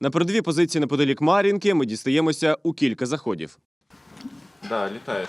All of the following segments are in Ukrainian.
На передові позиції неподалік Мар'їнки ми дістаємося у кілька заходів. Да, літаєш.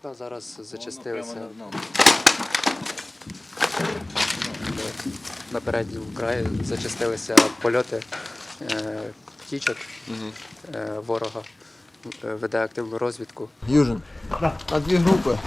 Та зараз зачастилися на передньому краї зачастилися польоти е, птічок е, ворога. Е, Веде активну розвідку. Южин. На дві групи.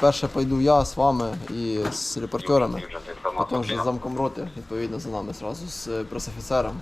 Перше пойду я з вами і з репортерами, потім вже з замком роти, відповідно за нами зразу з е, пресофіцером.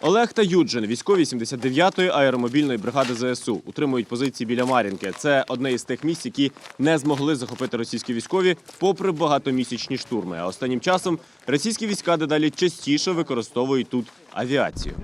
Олег та Юджин, військові 79-ї аеромобільної бригади ЗСУ, утримують позиції біля Мар'їнки. Це одне із тих місць, які не змогли захопити російські військові, попри багатомісячні штурми. А останнім часом російські війська дедалі частіше використовують тут авіацію.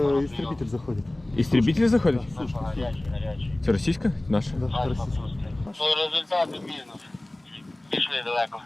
Истребитель заходит. Істрібітелі заходять? Це російська? Наша? результати мінус. Пішли далеко.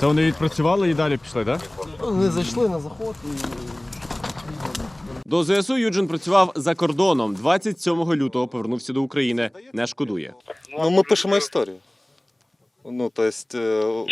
Це вони відпрацювали і далі пішли, так? Вони зайшли на заход і До ЗСУ Юджин працював за кордоном. 27 лютого повернувся до України. Не шкодує. Ну, ми пишемо історію. Ну, тобто,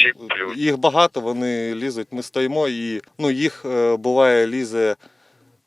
їх багато, вони лізуть, ми стоїмо, і ну, їх е, буває лізе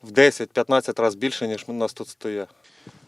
в 10-15 разів більше, ніж у нас тут стоїть.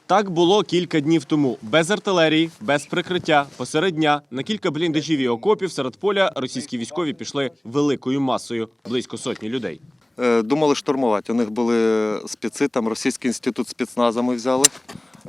Так було кілька днів тому. Без артилерії, без прикриття, посеред дня на кілька бліндажів і окопів серед поля російські військові пішли великою масою, близько сотні людей. Е, Думали штурмувати. У них були специ, там Російський інститут спецназа ми взяли.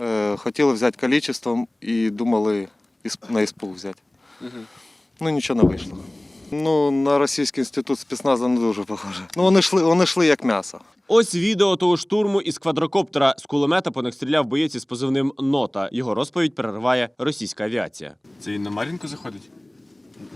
Е, Хотіли взяти кількістю і думали ісп- на ІСПУ взяти. Ну нічого не вийшло. Ну, на Російський інститут спецназа не дуже похоже. Ну, вони йшли, вони йшли як м'ясо. Ось відео того штурму із квадрокоптера з кулемета по них стріляв боєць із позивним Нота. Його розповідь перериває російська авіація. Це він на Мар'їнку заходить?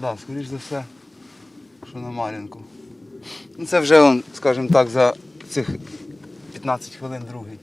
Да, скоріш за все, що на Мар'їнку. Ну, це вже, он, скажімо так, за цих 15 хвилин другий.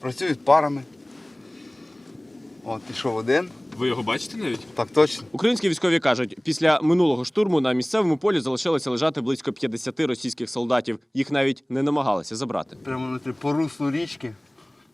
Працюють парами. От, пішов один. Ви його бачите навіть? Так точно. Українські військові кажуть, після минулого штурму на місцевому полі залишилося лежати близько 50 російських солдатів. Їх навіть не намагалися забрати. Прямо внутрі по руслу річки.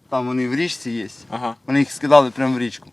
Там вони в річці є. Ага. Вони їх скидали прямо в річку.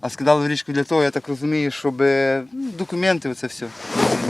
А скидали в річку для того, я так розумію, щоб ну, документи, оце все.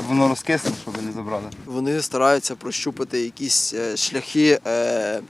Воно розкисло, щоб не забрали. вони стараються прощупати якісь е, шляхи е,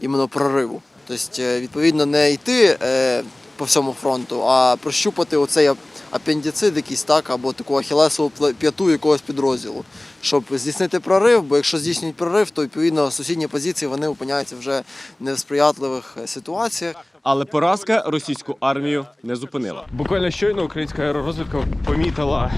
іменно прориву. Тобто, е, відповідно, не йти е, по всьому фронту, а прощупати оцей ап- апендицит якийсь так, або таку ахілесову п'яту якогось підрозділу, щоб здійснити прорив, бо якщо здійснюють прорив, то відповідно сусідні позиції вони опиняються вже не в сприятливих е, ситуаціях. Але поразка російську армію не зупинила. Буквально щойно українська аеророзвідка помітила,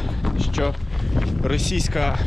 що російська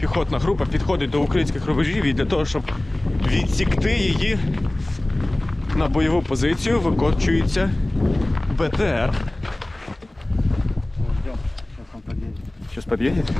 піхотна група підходить до українських рубежів і для того, щоб відсікти її на бойову позицію, викочується БТР. Сейчас подъедет?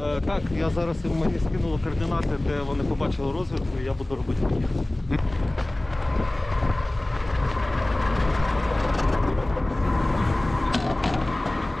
Е, Так, я зараз їм мені координати, де вони побачили розвідку, і я буду робити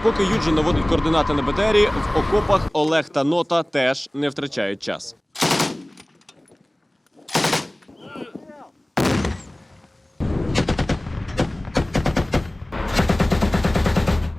Поки Юджин наводить координати на БТРі, в окопах Олег та Нота теж не втрачають час.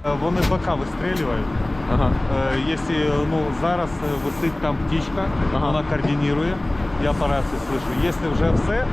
Е, Вони БК вистрілюють. Ага. Е, Якщо ну, зараз е, висить там птічка, Ага. вона координує, я по рації слышу. Якщо вже все,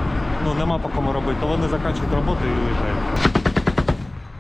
ну нема по кому робити, то вони закінчують роботу і уїжджають.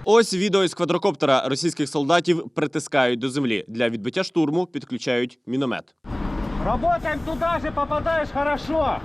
Ось відео із квадрокоптера російських солдатів притискають до землі. Для відбиття штурму підключають міномет. Работаем туда же, попадаешь хорошо.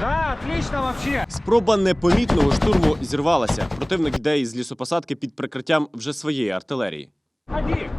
Да, отлично вообще. Спроба непомітного штурму зірвалася. Противник йде із лісопосадки під прикриттям вже своєї артилерії. Ходи.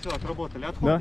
Все, отработали, отходим.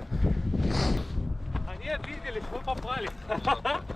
А нет, видели, мы попали.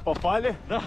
Попали? Да.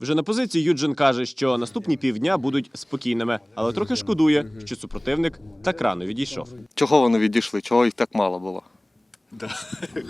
Вже на позиції Юджин каже, що наступні півдня будуть спокійними, але трохи шкодує, що супротивник так рано відійшов. Чого вони відійшли? Чого їх так мало було?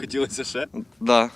Хотілося ще. Да.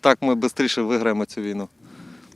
Так ми швидше виграємо цю війну.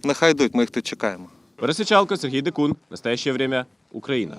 Нехай йдуть, ми їх тут чекаємо. Пересичалко, Сергій Декун. Настояще время. Україна.